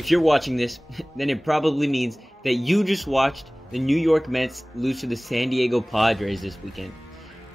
if you're watching this, then it probably means that you just watched the New York Mets lose to the San Diego Padres this weekend.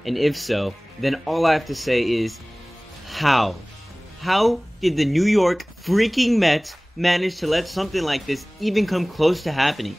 And if so, then all I have to say is how? How did the New York freaking Mets manage to let something like this even come close to happening?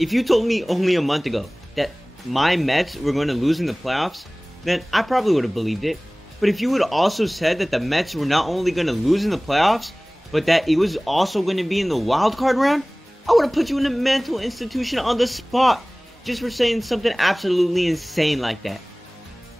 If you told me only a month ago that my Mets were going to lose in the playoffs, then I probably would have believed it. But if you would also said that the Mets were not only going to lose in the playoffs, but that it was also going to be in the wild card round, I would have put you in a mental institution on the spot just for saying something absolutely insane like that.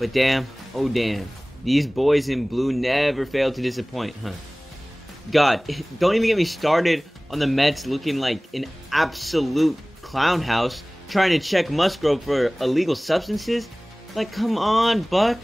But damn, oh damn, these boys in blue never fail to disappoint, huh? God, don't even get me started on the Mets looking like an absolute clown house trying to check Musgrove for illegal substances. Like, come on, Buck.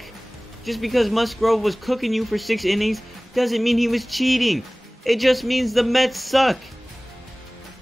Just because Musgrove was cooking you for six innings doesn't mean he was cheating. It just means the Mets suck.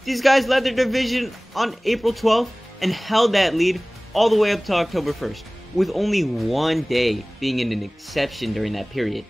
These guys led their division on April 12th and held that lead all the way up to October 1st, with only one day being an exception during that period.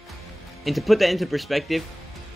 And to put that into perspective,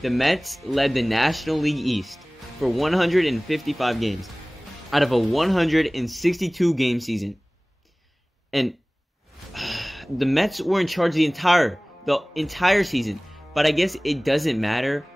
the Mets led the National League East for 155 games out of a 162 game season. And the Mets were in charge the entire the entire season, but I guess it doesn't matter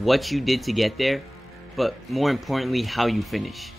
what you did to get there, but more importantly, how you finish.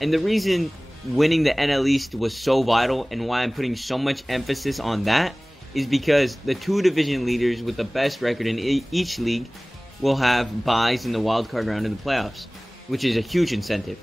And the reason winning the NL East was so vital and why I'm putting so much emphasis on that is because the two division leaders with the best record in each league will have byes in the wildcard round of the playoffs, which is a huge incentive.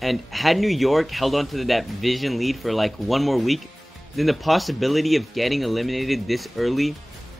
And had New York held on to that division lead for like one more week, then the possibility of getting eliminated this early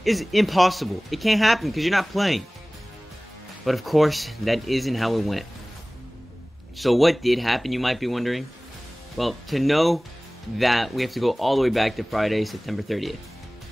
is impossible. It can't happen because you're not playing. But of course, that isn't how it went. So what did happen, you might be wondering? Well, to know that, we have to go all the way back to Friday, September 30th,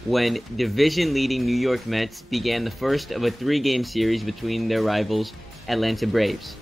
when division-leading New York Mets began the first of a three-game series between their rivals, Atlanta Braves,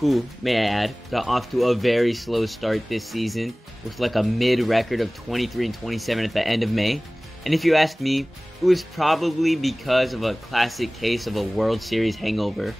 who, may I add, got off to a very slow start this season with like a mid record of 23 and 27 at the end of May. And if you ask me, it was probably because of a classic case of a World Series hangover,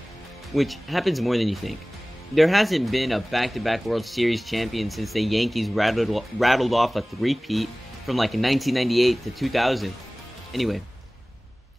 which happens more than you think. There hasn't been a back-to-back World Series champion since the Yankees rattled rattled off a three-peat from like 1998 to 2000. Anyway,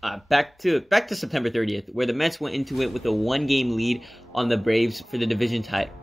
uh, back to back to September 30th, where the Mets went into it with a one-game lead on the Braves for the division title.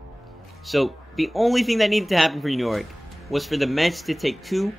So the only thing that needed to happen for New York was for the Mets to take two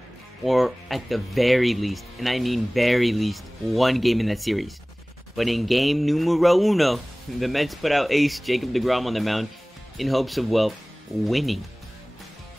or at the very least, and I mean very least, one game in that series. But in game numero uno, the Mets put out ace Jacob DeGrom on the mound in hopes of, well, winning.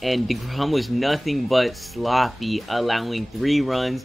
And DeGrom was nothing but sloppy, allowing three runs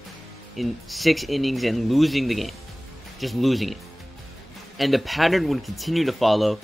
in six innings and losing the game. Just losing it. And the pattern would continue to follow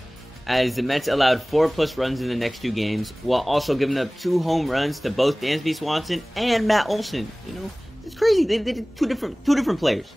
as the Mets allowed four plus runs in the next two games, while also giving up two home runs to both Dansby Swanson and Matt Olson. You know, it's crazy. They, they did two different two different players.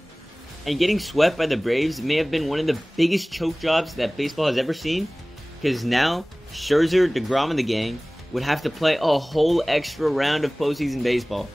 And getting swept by the Braves may have been one of the biggest choke jobs that baseball has ever seen, because now Scherzer, Degrom, and the gang would have to play a whole extra round of postseason baseball.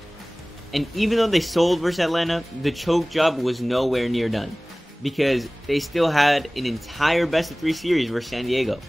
And even though they sold versus Atlanta, the choke job was nowhere near done because they still had an entire best of three series versus San Diego.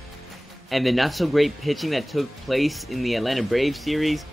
And the not so great pitching that took place in the Atlanta Braves series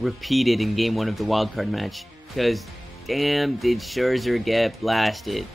repeated in game one of the wild card match. Because damn, did Scherzer get blasted.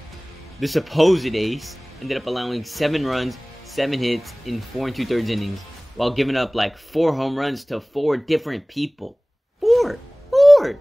The supposed ace ended up allowing seven runs, seven hits in four and two thirds innings, while giving up like four home runs to four different people. Four! Four!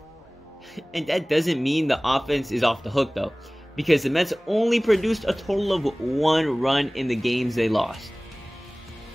and that doesn't mean the offense is off the hook though because the Mets only produced a total of one run in the games they lost.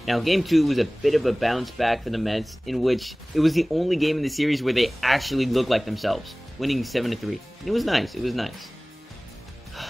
Now, game two was a bit of a bounce back for the Mets, in which it was the only game in the series where they actually looked like themselves, winning 7 to 3. It was nice. It was nice.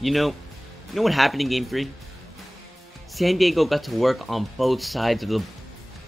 You know, you know what happened in game three? San Diego got to work on both sides of the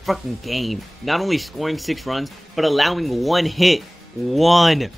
fucking game. Not only scoring six runs, but allowing one hit. One.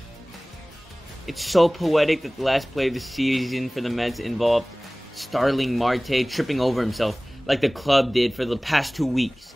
It's so poetic that the last play of the season for the Mets involved Starling Marte tripping over himself like the club did for the past two weeks.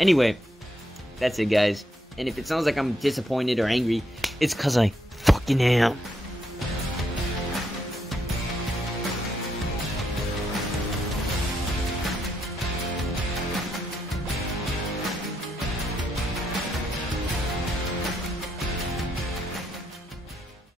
Anyway, that's it, guys. And if it sounds like I'm disappointed or angry, it's because I fucking am.